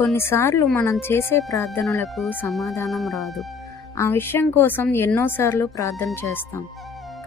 కొన్నిసార్లు మనం చేసే ప్రార్థనలకు సమాధానం రాదు. ఆ విషయం కోసం ఎన్నోసార్లు ప్రార్థన చేస్తాం.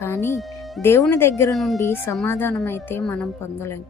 కానీ దేవుని దగ్గర నుండి సమాధానం అయితే మనం పొందలేం.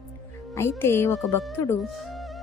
అయితే ఒక భక్తుడు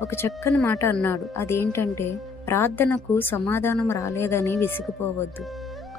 ఒక చక్కని మాట అన్నాడు. అదేంటంటే ప్రార్థనకు సమాధానం రాలేదని విసిగిపోవద్దు.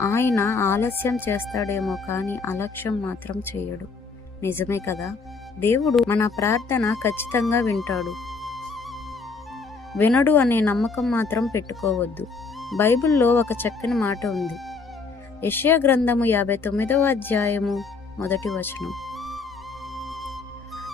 ఆయన ఆలస్యం చేస్తాడేమో కానీ అలక్ష్యం మాత్రం చేయడు. నిజమే కదా? దేవుడు మన ప్రార్థన ఖచ్చితంగా వింటాడు. వినడు అనే నమ్మకం మాత్రం పెట్టుకోవద్దు. బైబిల్లో ఒక చక్కని మాట ఉంది. యెషయా గ్రంథము యాభై తొమ్మిదవ అధ్యాయము మొదటి వచనం.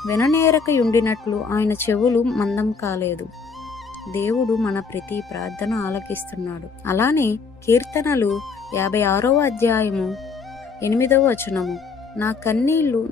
విననేరక ఉండినట్లు ఆయన చెవులు మందం కాలేదు. దేవుడు మన ప్రతి ప్రార్థన ఆలకిస్తున్నాడు. అలానే కీర్తనలు యాభై ఆరవ అధ్యాయము ఎనిమిదవ వచనము. నా కన్నీళ్ళు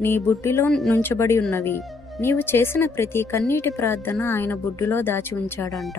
నీ బుట్టిలో నుంచబడి ఉన్నవి. నీవు చేసిన ప్రతి కన్నీటి ప్రార్థన ఆయన బుడ్డులో దాచి ఉంచాడంట.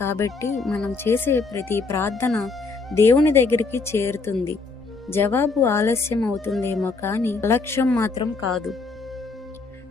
కాబట్టి మనం చేసే ప్రతి ప్రార్థన దేవుని దగ్గరికి చేరుతుంది. జవాబు ఆలస్యం అవుతుందేమో కానీ లక్ష్యం మాత్రం కాదు.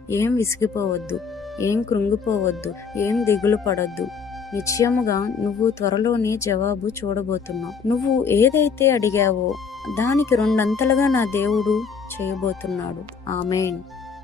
ఏం విసిగిపోవద్దు ఏం కృంగిపోవద్దు ఏం దిగులు పడొద్దు. నిశ్చయముగా నువ్వు త్వరలోనే జవాబు చూడబోతున్నావు. నువ్వు ఏదైతే అడిగావో దానికి రెండంతలుగా నా దేవుడు చేయబోతున్నాడు. ఆమెన్.